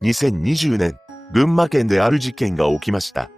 2020年、群馬県である事件が起きました。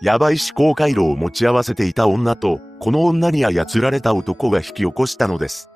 ヤバい思考回路を持ち合わせていた女と、この女に操られた男が引き起こしたのです。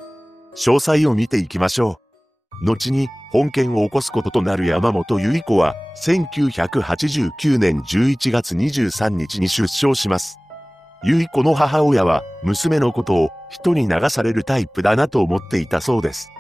詳細を見ていきましょう。後に、本件を起こすこととなる山本由衣子は、1989年11月23日に出生します。由衣子の母親は、娘のことを人に流されるタイプだなと思っていたそうです。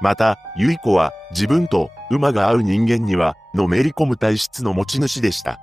また、由衣子は自分と馬が合う人間にはのめり込む体質の持ち主でした。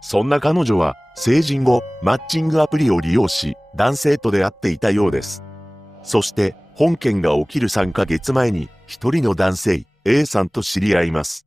そんな彼女は成人後、マッチングアプリを利用し、男性と出会っていたようです。そして、本件が起きる3ヶ月前に、一人の男性、A さんと知り合います。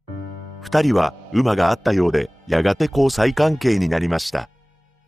二人は、馬があったようで、やがて交際関係になりました。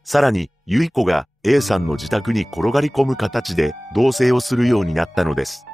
さらに、ゆい子が A さんの自宅に転がり込む形で、同棲をするようになったのです。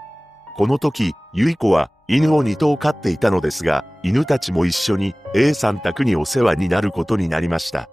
この時、ゆい子は犬を2頭飼っていたのですが、犬たちも一緒に A さん宅にお世話になることになりました。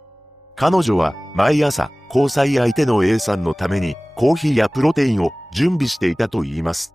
彼女は毎朝、交際相手の A さんのためにコーヒーやプロテインを準備していたと言います。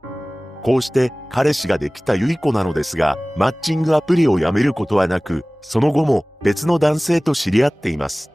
こうして彼氏ができたゆい子なのですが、マッチングアプリをやめることはなく、その後も別の男性と知り合っています。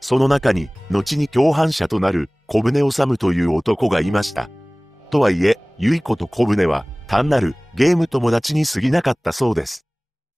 その中に、後に共犯者となる小舟治という男がいました。とはいえ、ゆい子と小舟は単なるゲーム友達に過ぎなかったそうです。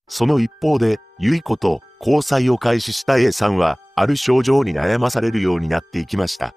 その一方で、ゆい子と交際を開始した A さんは、ある症状に悩まされるようになっていきました。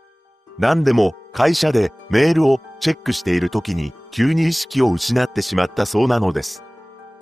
何でも、会社でメールをチェックしている時に、急に意識を失ってしまったそうなのです。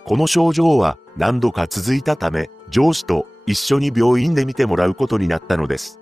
この症状は何度か続いたため、上司と一緒に病院で見てもらうことになったのです。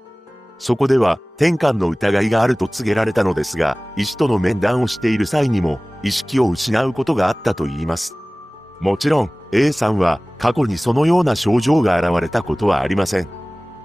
そこでは、天下の疑いがあると告げられたのですが、医師との面談をしている際にも、意識を失うことがあったと言います。もちろん、A さんは、過去にそのような症状が現れたことはありません。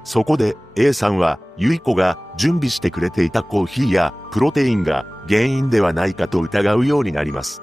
そこで、A さんは、ゆい子が準備してくれていたコーヒーやプロテインが原因ではないかと疑うようになります。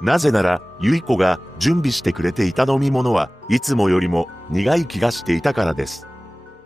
なぜなら、ゆい子が準備してくれていた飲み物はいつもよりも苦い気がしていたからです。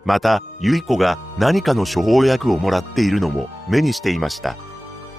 また、ゆい子が何かの処方薬をもらっているのも目にしていました。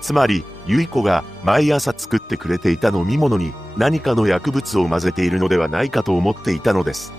つまり、ゆい子が毎朝作ってくれていた飲み物に何かの薬物を混ぜているのではないかと思っていたのです。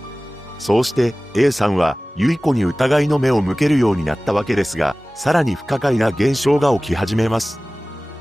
そうして A さんはゆい子に疑いの目を向けるようになったわけですが、さらに不可解な現象が起き始めます。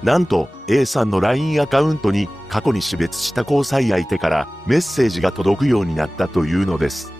なんと A さんの LINE アカウントに過去に死別した交際相手からメッセージが届くようになったというのです。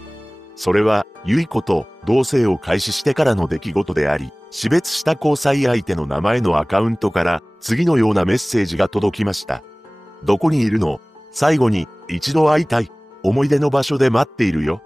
それは、ゆい子と同棲を開始してからの出来事であり、死別した交際相手の名前のアカウントから次のようなメッセージが届きました。どこにいるの？最後に一度会いたい。思い出の場所で待っているよ。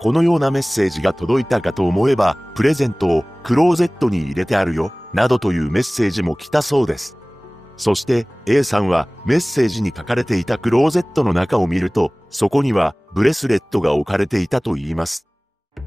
このようなメッセージが届いたかと思えば、プレゼントをクローゼットに入れてあるよ。などというメッセージも来たそうです。そして A さんはメッセージに書かれていたクローゼットの中を見ると、そこにはブレスレットが置かれていたと言います。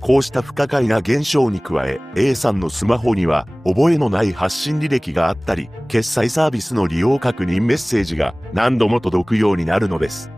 こうした不可解な現象に加え、A さんのスマホには覚えのない発信履歴があったり、決済サービスの利用確認メッセージが何度も届くようになるのです。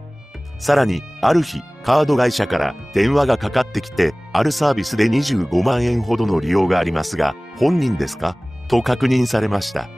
さらに、ある日、カード会社から電話がかかってきて、あるサービスで25万円ほどの利用がありますが、本人ですか？と確認されました。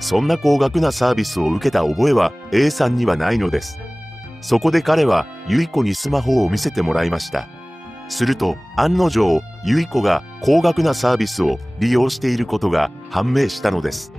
そんな高額なサービスを受けた覚えは A さんにはないのです。そこで彼は、ゆい子にスマホを見せてもらいました。すると、案の定、ゆい子が高額なサービスを利用していることが判明したのです。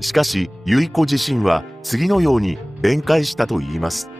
しかし、ゆい子自身は次のように弁解したと言います。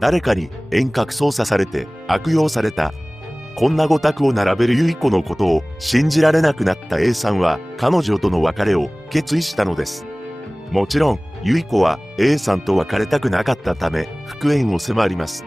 誰かに遠隔操作されて悪用された。こんな語卓を並べるゆい子のことを信じられなくなった A さんは彼女との別れを決意したのです。もちろん、ゆい子は A さんと別れたくなかったため、復縁を迫ります。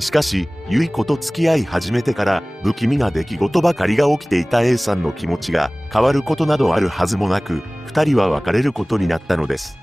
しかし、ゆい子と付き合い始めてから不気味な出来事ばかりが起きていた A さんの気持ちが変わることなどあるはずもなく、二人は別れることになったのです。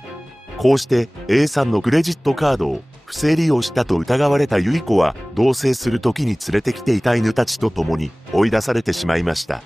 こうして A さんのクレジットカードを不正利用したと疑われたゆい子は同棲する時に連れてきていた犬たちと共に追い出されてしまいました。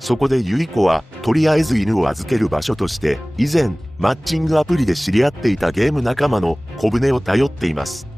そこでゆい子は、とりあえず犬を預ける場所として、以前、マッチングアプリで知り合っていたゲーム仲間の小舟を頼っています。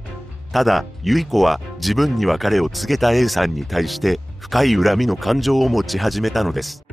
ただ、ゆい子は自分に別れを告げた A さんに対して、深い恨みの感情を持ち始めたのです。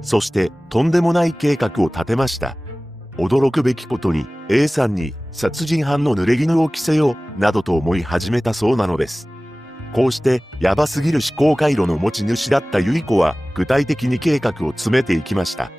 そして、とんでもない計画を立てました。驚くべきことに、A さんに殺人犯の濡れ衣を着せよう、などと思い始めたそうなのです。こうしてヤバすぎる思考回路の持ち主だったユイコは具体的に計画を詰めていきました。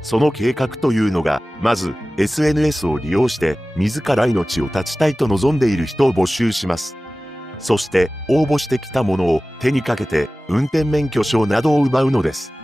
その計画というのが、まず SNS を利用して自ら命を絶ちたいと望んでいる人を募集します。そして応募してきたものを手にかけて運転免許証などを奪うのです。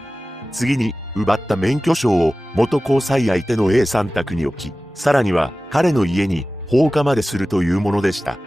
次に奪った免許証を元交際相手の A さん宅に置き、さらには彼の家に放火までするというものでした。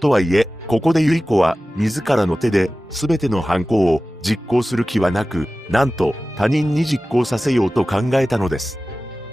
とはいえ、ここでユイコは自らの手で全ての犯行を実行する気はなく、なんと他人に実行させようと考えたのです。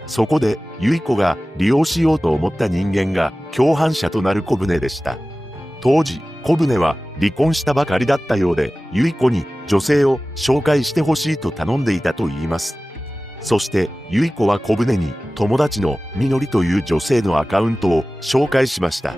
そこで、ユイコが利用しようと思った人間が共犯者となる小舟でした。当時、小舟は離婚したばかりだったようで、ユイコに女性を紹介してほしいと頼んでいたと言います。そして、ユイコは小舟に友達のみのりという女性のアカウントを紹介しました。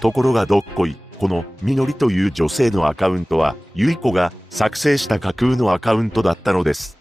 ところがどっこい、このみのりという女性のアカウントは、ゆい子が作成した架空のアカウントだったのです。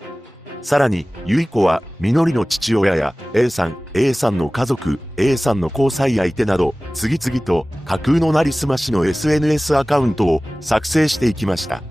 さらに、ゆい子は、みのりの父親や A さん、A さんの家族、A さんの交際相手など、次々と架空のなりすましの SNS アカウントを作成していきました。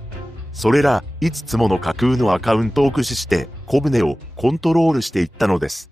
それら5つもの架空のアカウントを駆使して小舟をコントロールしていったのです。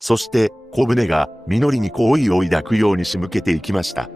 そして小舟がみのりに好意を抱くように仕向けていきました。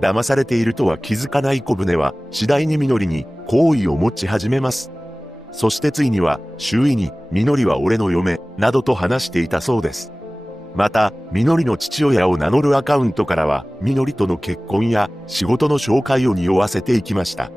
騙されているとは気づかない小舟は次第にみのりに好意を持ち始めます。そしてついには周囲にみのりは俺の嫁などと話していたそうです。また、みのりの父親を名乗るアカウントからは、みのりとの結婚や仕事の紹介を匂わせていきました。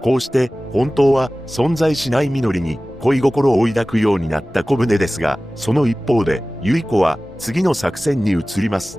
こうして本当は存在しないみのりに恋心を抱くようになった小舟ですが、その一方で、ゆい子は次の作戦に移ります。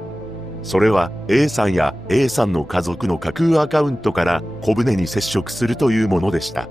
それは A さんや A さんの家族の架空アカウントから小舟に接触するというものでした。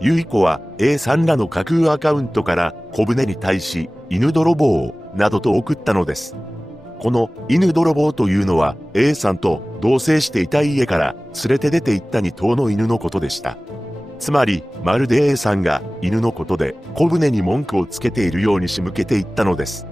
ゆい子は A さんらの架空アカウントから小舟に対し犬泥棒をなどと送ったのです。この犬泥棒というのは A さんと同棲していた家から連れて出て行った2頭の犬のことでした。つまり、まるで A さんが犬のことで小舟に文句をつけているように仕向けていったのです。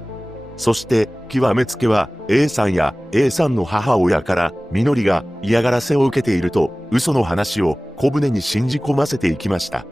そして、極めつけは A さんや A さんの母親からみのりが嫌がらせを受けていると嘘の話を小舟に信じ込ませていきました。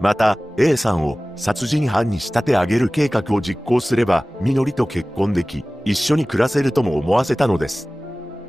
また A さんを殺人犯に仕立て上げる計画を実行すればみのりと結婚でき一緒に暮らせるとも思わせたのです。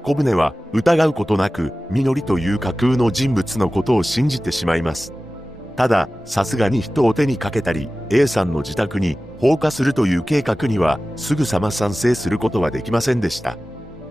小舟は疑うことなくみのりという架空の人物のことを信じてしまいます。ただ、さすがに人を手にかけたり、A さんの自宅に放火するという計画にはすぐさま賛成することはできませんでした。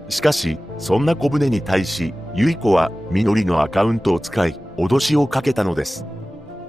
しかし、そんな小舟に対し、ゆい子はみのりのアカウントを使い、脅しをかけたのです。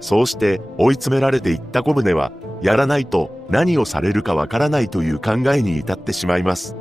そうして追い詰められていった小舟は、やらないと何をされるかわからないという考えに至ってしまいます。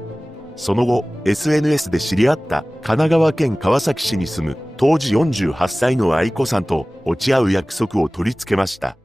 その後、SNS で知り合った神奈川県川崎市に住む当時48歳の愛子さんと落ち合う約束を取り付けました。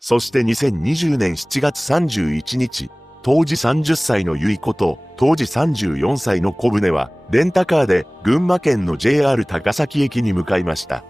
そして2020年7月31日、当時30歳のゆい子と当時34歳の小舟はレンタカーで群馬県の JR 高崎駅に向かいました。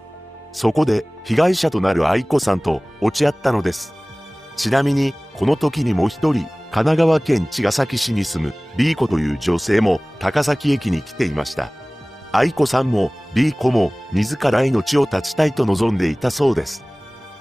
そこで被害者となる愛子さんと落ち合ったのです。ちなみに、この時にもう一人、神奈川県茅ヶ崎市に住む B 子という女性も高崎駅に来ていました。愛子さんも B 子も自ら命を絶ちたいと望んでいたそうです。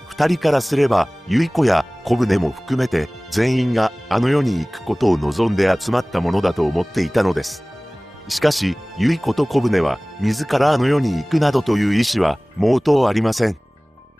二人からすれば、ゆい子や小舟も含めて全員があの世に行くことを望んで集まったものだと思っていたのです。しかし、ゆい子と小舟は自らあの世に行くなどという意思は毛頭ありません。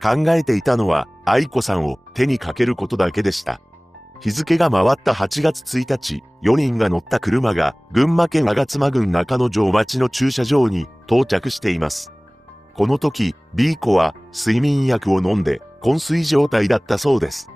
考えていたのは愛子さんを手にかけることだけでした。日付が回った8月1日、4人が乗った車が群馬県吾妻郡中野城町の駐車場に到着しています。この時、B 子は睡眠薬を飲んで昏睡状態だったそうです。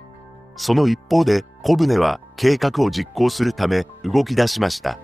その一方で、小舟は計画を実行するため動き出しました。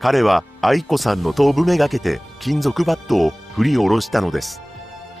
彼は愛子さんの頭部めがけて金属バットを振り下ろしたのです。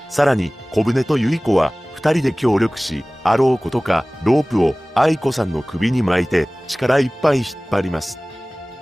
さらに小舟とゆい子は二人で協力し、あろうことかロープを愛子さんの首に巻いて力いっぱい引っ張ります。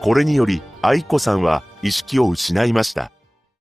これにより愛子さんは意識を失いました。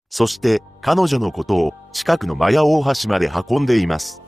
そして彼女のことを近くのマヤ大橋まで運んでいます。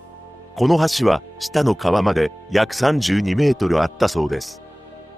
この橋は下の川まで約32メートルあったそうです。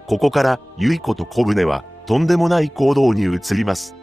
ここからゆい子と小舟はとんでもない行動に移ります。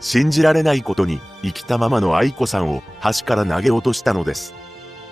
信じられないことに生きたままの愛子さんを橋から投げ落としたのです。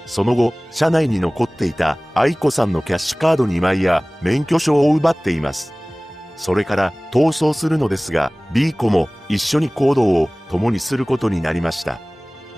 その後、車内に残っていた愛子さんのキャッシュカード2枚や免許証を奪っています。それから逃走するのですが、B 子も一緒に行動を共にすることになりました。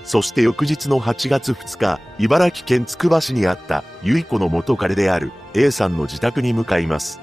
そして翌日の8月2日、茨城県つくば市にあったゆい子の元彼である A さんの自宅に向かいます。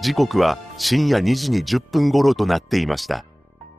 時刻は深夜2時に10分頃となっていました。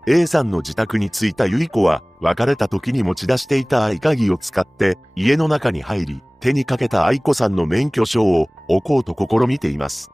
A さんの自宅に着いたゆい子は別れた時に持ち出していた合鍵を使って家の中に入り手にかけた愛子さんの免許証を置こうと試みています。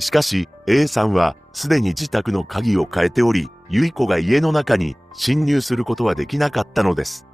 しかし A さんはすでに自宅の鍵を変えており、ゆい子が家の中に侵入することはできなかったのです。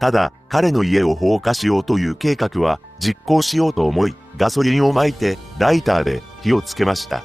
ただ、彼の家を放火しようという計画は実行しようと思い、ガソリンを撒いてライターで火をつけました。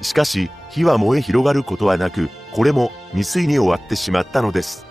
しかし、火は燃え広がることはなく、これも未遂に終わってしまったのです。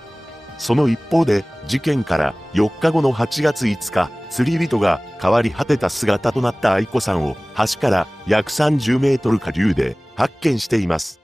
その一方で、事件から4日後の8月5日、釣り人が変わり果てた姿となった愛子さんを橋から約30メートル下流で発見しています。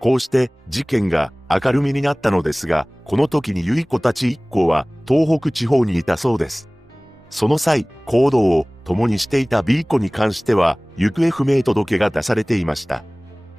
こうして事件が明るみになったのですが、この時にゆい子たち一行は東北地方にいたそうです。その際、行動を共にしていた B 子に関しては、行方不明届が出されていました。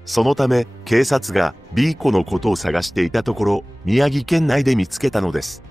そのため、警察が B 子のことを探していたところ、宮城県内で見つけたのです。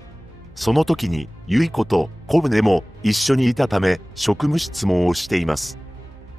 その時に、ゆい子と小舟も一緒にいたため、職務質問をしています。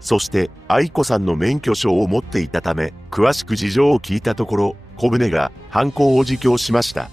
そして愛子さんの免許証を持っていたため、詳しく事情を聞いたところ、小舟が犯行を自供しました。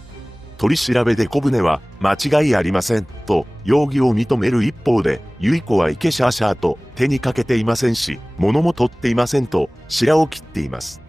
取り調べで小舟は間違いありませんと容疑を認める一方で、結子はイケシャーシャーと手にかけていませんし、物も取っていませんと白を切っています。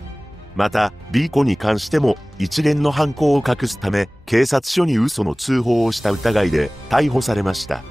また、B 子に関しても一連の犯行を隠すため、警察署に嘘の通報をした疑いで逮捕されました。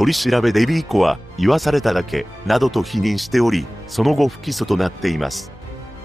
取り調べでビーコは言わされただけなどと否認しており、その後不起訴となっています。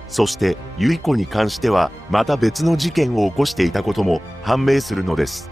そして、ユイコに関しては、また別の事件を起こしていたことも判明するのです。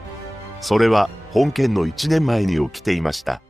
それは、本件の1年前に起きていました。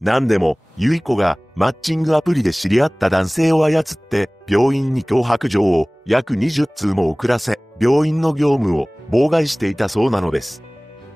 何でも、ユイコがマッチングアプリで知り合った男性を操って、病院に脅迫状を約20通も送らせ、病院の業務を妨害していたそうなのです。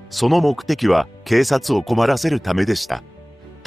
その目的は警察を困らせるためでした。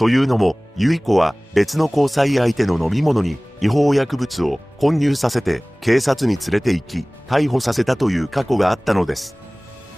というのも、ユイコは別の交際相手の飲み物に違法薬物を混入させて警察に連れて行き、逮捕させたという過去があったのです。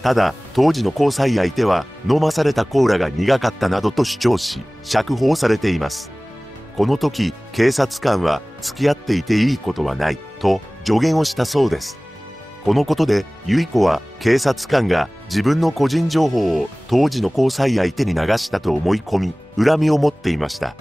ただ、当時の交際相手は飲まされたコーラが苦かったなどと主張し、釈放されています。この時、警察官は付き合っていていいことはない、と助言をしたそうです。このことで、ユイコは警察官が自分の個人情報を当時の交際相手に流したと思い込み、恨みを持っていました。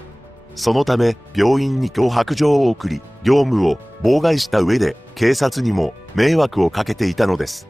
そのため、病院に脅迫状を送り、業務を妨害した上で、警察にも迷惑をかけていたのです。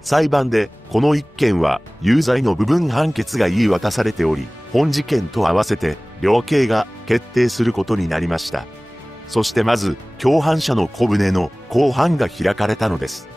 裁判で、この一件は、有罪の部分判決が言い渡されており、本事件と合わせて、量刑が決定することになりました。そしてまず、共犯者の小舟の公判が開かれたのです。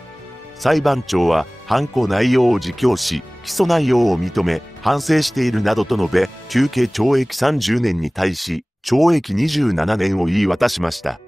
裁判長は犯行内容を自供し、起訴内容を認め、反省しているなどと述べ、休刑懲役30年に対し、懲役27年を言い渡しました。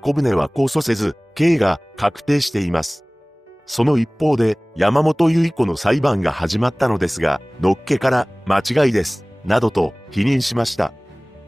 小舟は控訴せず、刑が確定しています。その一方で、山本由依子の裁判が始まったのですが、のっけから間違いです、などと否認しました。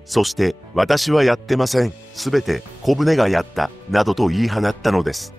そして、私はやってません、すべて小舟がやった、などと言い放ったのです。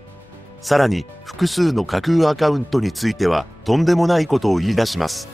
さらに複数の架空アカウントについてはとんでもないことを言い出します。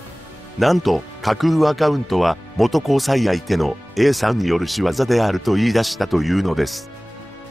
なんと架空アカウントは元交際相手の A さんによる仕業であると言い出したというのです。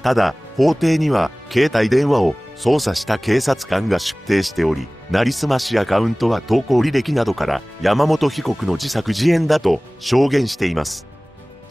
ただ、法廷には携帯電話を操作した警察官が出廷しており、なりすましアカウントは投稿履歴などから山本被告の自作自演だと証言しています。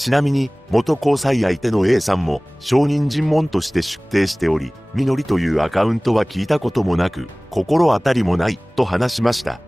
ちなみに、元交際相手の A さんも、証人尋問として出廷しており、みのりというアカウントは聞いたこともなく、心当たりもない、と話しました。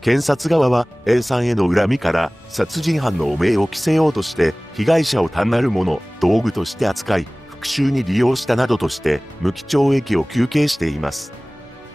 検察側は A さんへの恨みから殺人犯の汚名を着せようとして被害者を単なるもの、道具として扱い、復讐に利用したなどとして無期懲役を求刑しています。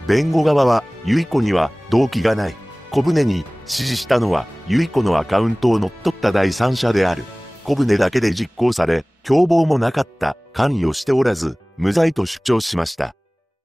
弁護側は、ゆい子には動機がない。小舟に指示したのは、ゆい子のアカウントを乗っ取った第三者である。小舟だけで実行され、共謀もなかった、関与しておらず、無罪と主張しました。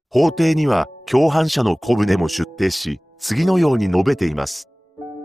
法廷には、共犯者の小舟も出廷し、次のように述べています。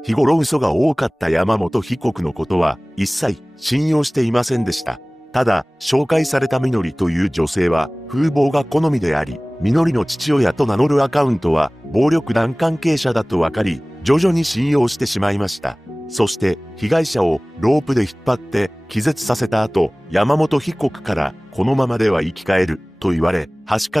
日頃嘘が多かった山本被告のことは一切信用していませんでした。ただ、紹介されたみのりという女性は風貌が好みであり、みのりの父親と名乗るアカウントは暴力団関係者だと分かり、徐々に信用してしまいました。そして被害者をロープで引っ張って気絶させた後、山本被告からこのままでは生き返ると言われ、橋か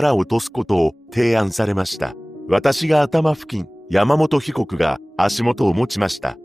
ら落とすことを提案されました。私が頭付近、山本被告が足元を持ちました。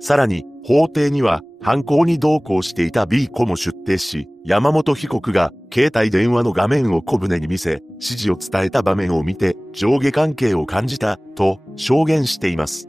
さらに、法廷には犯行に同行していた B 子も出廷し、山本被告が携帯電話の画面を小舟に見せ、指示を伝えた場面を見て上下関係を感じたと証言しています。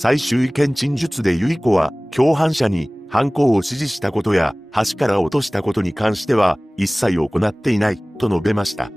最終意見陳述でゆい子は共犯者に犯行を指示したことや橋から落としたことに関しては一切行っていないと述べました。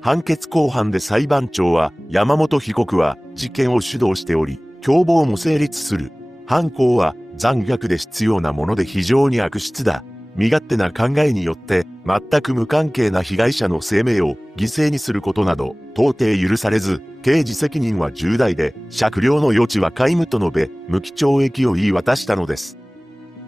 判決公判で裁判長は山本被告は事件を主導しており、共謀も成立する。犯行は残虐で必要なもので非常に悪質だ。身勝手な考えによって全く無関係な被害者の生命を犠牲にすることなど到底許されず、刑事責任は重大で、酌量の余地は皆無と述べ、無期懲役を言い渡したのです。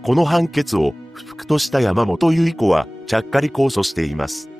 この判決を不服とした山本由依子はちゃっかり控訴しています。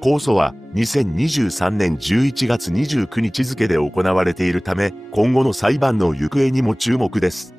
控訴は2023年11月29日付で行われているため、今後の裁判の行方にも注目です。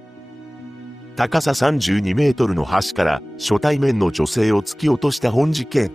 高さ32メートルの橋から初対面の女性を突き落とした本事件。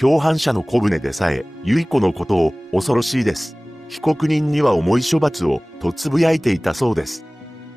共犯者の小舟でさえ、ゆい子のことを恐ろしいです。被告人には重い処罰をとつぶやいていたそうです。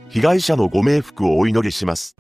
被害者のご冥福をお祈りします。